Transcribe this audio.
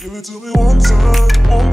Give it to me one time, one.